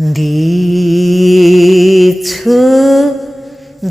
দিছ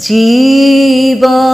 জীবন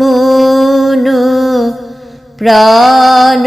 মন প্রাণ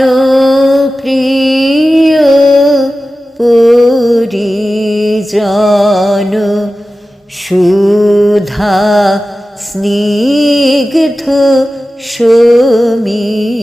প্রিয় পরিজন সুধা স্নিগ্ধ সমীরণ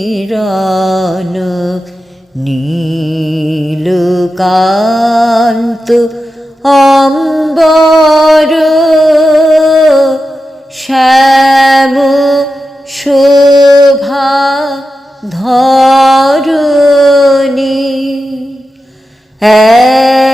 নীলকান্ত অম্বর। শ্যাম শোভা ধরণী।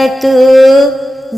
এত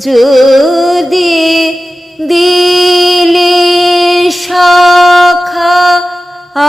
যদি দিলে শাখা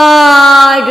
আর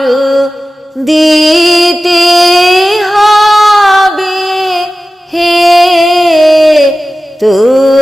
দিতে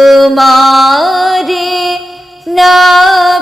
তোমারে না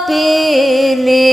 পেলে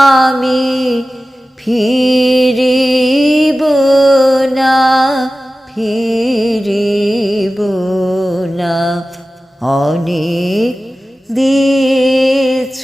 আমি ফিরিব না ফিরিব না। অনেক দিছ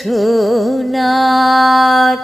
নাথ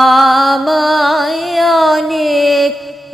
আমায় অনেক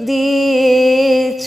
দিছ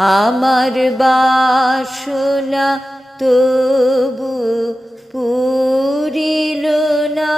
আমার বাসনা তবু পুরিল না।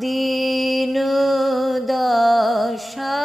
দিন দশা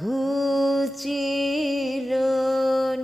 ঘুচিল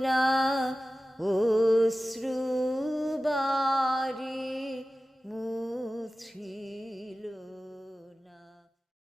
না। অশ্রুবারি মুছিল